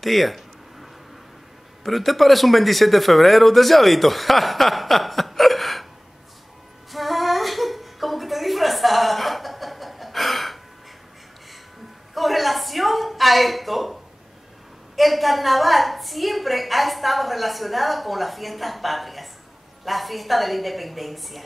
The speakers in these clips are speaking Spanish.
Tía, pero usted parece un 27 de febrero, ¿usted se ha visto? Ah, como que te disfrazada. Con relación a esto, el carnaval siempre ha estado relacionado con las fiestas patrias, la fiesta de la independencia.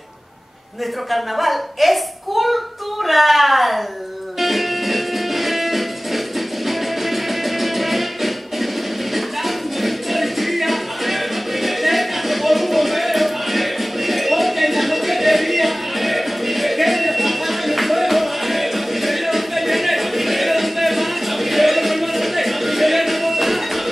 Nuestro carnaval es cultural.